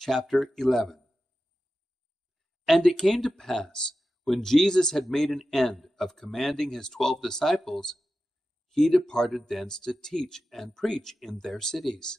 chapter 11. And it came to pass, when Jesus had made an end of commanding his twelve disciples, he departed thence to teach and preach in their cities.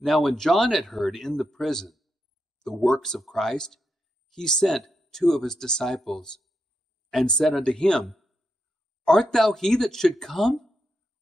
Now, when John had heard in the prison the works of Christ, he sent two of his disciples and said unto him, Art thou he that should come,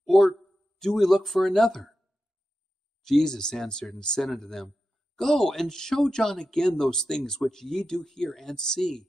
or do we look for another? Jesus answered and said unto them, Go and show John again those things which ye do hear and see.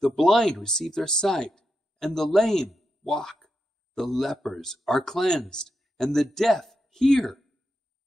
The blind receive their sight, and the lame walk. The lepers are cleansed, and the deaf hear.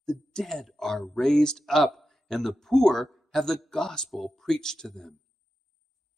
The dead are raised up, and the poor have the gospel preached to them.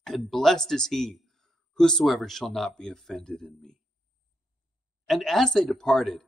And blessed is he whosoever shall not be offended in me. And as they departed,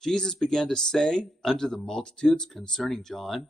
Jesus began to say unto the multitudes concerning John,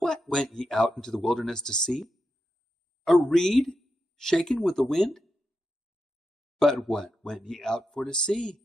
What went ye out into the wilderness to see? A reed shaken with the wind? But what went ye out for to see?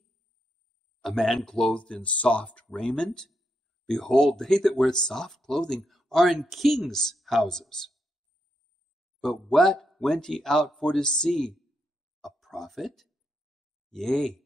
A man clothed in soft raiment? Behold, they that wear soft clothing are in kings' houses. But what went ye out for to see? A prophet? Yea,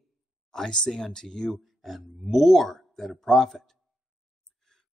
I say unto you, and more than a prophet.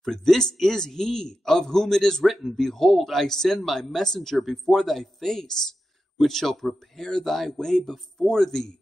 For this is he of whom it is written, Behold, I send my messenger before thy face, which shall prepare thy way before thee.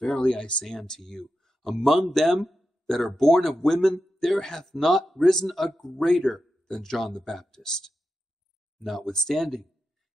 Verily I say unto you, among them that are born of women, there hath not risen a greater than John the Baptist. Notwithstanding,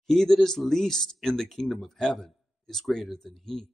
he that is least in the kingdom of heaven is greater than he.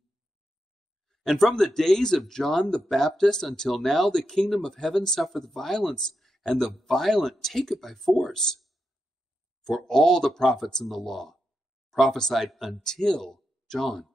And from the days of John the Baptist until now, the kingdom of heaven suffereth violence, and the violent take it by force. For all the prophets in the law prophesied until John.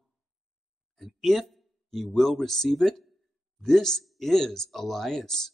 And if ye will receive it, this is Elias,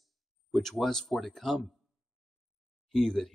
which was for to come. He that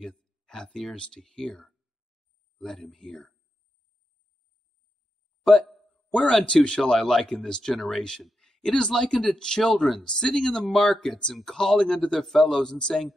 hath ears to hear, let him hear. But Whereunto shall I liken this generation? It is like unto children sitting in the markets and calling unto their fellows and saying,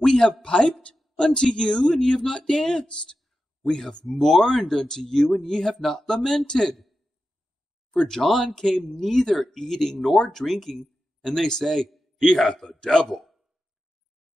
We have piped unto you, and ye have not danced. We have mourned unto you, and ye have not lamented. For John came neither eating nor drinking, and they say, He hath a devil.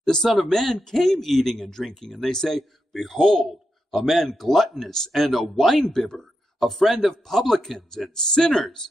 The Son of Man came eating and drinking, and they say, Behold, a man gluttonous and a winebibber a friend of publicans and sinners.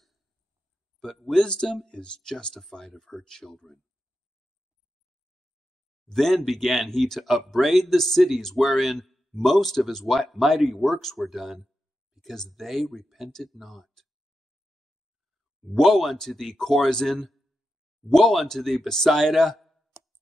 But wisdom is justified of her children. Then began he to upbraid the cities wherein most of his mighty works were done, because they repented not. Woe unto thee, Chorazin! Woe unto thee, Bethsaida!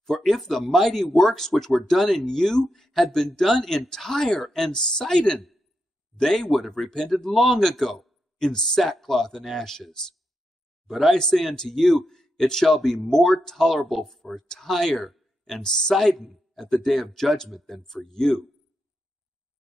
For if the mighty works which were done in you had been done in Tyre and Sidon, they would have repented long ago in sackcloth and ashes. But I say unto you, it shall be more tolerable for Tyre and Sidon at the day of judgment than for you.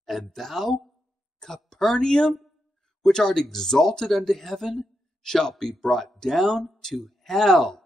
And thou, Capernaum, which art exalted unto heaven, shalt be brought down to hell.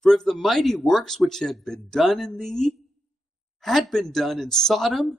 For if the mighty works which had been done in thee had been done in Sodom,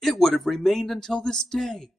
it would have remained until this day.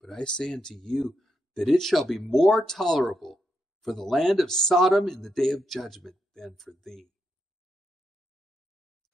But I say unto you that it shall be more tolerable for the land of Sodom in the day of judgment than for thee.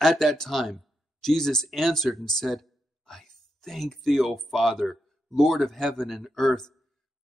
At that time, Jesus answered and said, I thank thee, O Father, Lord of heaven and earth,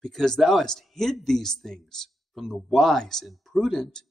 because thou hast hid these things from the wise and prudent,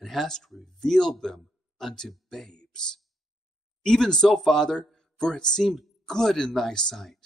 and hast revealed them unto babes. Even so, Father, for it seemed good in thy sight.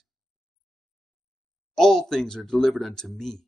All things are delivered unto me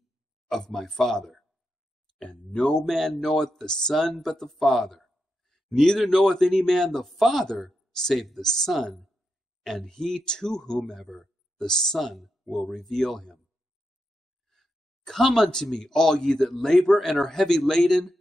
of my Father. And no man knoweth the Son but the Father. Neither knoweth any man the Father save the Son, and he to whomever the Son will reveal him. Come unto me, all ye that labor and are heavy laden,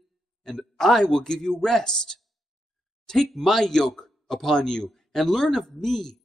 and I will give you rest. Take my yoke upon you, and learn of me,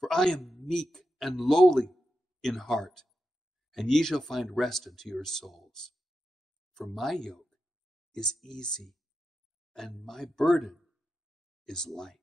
for I am meek and lowly in heart and ye shall find rest unto your souls. For my yoke is easy, and my burden is light.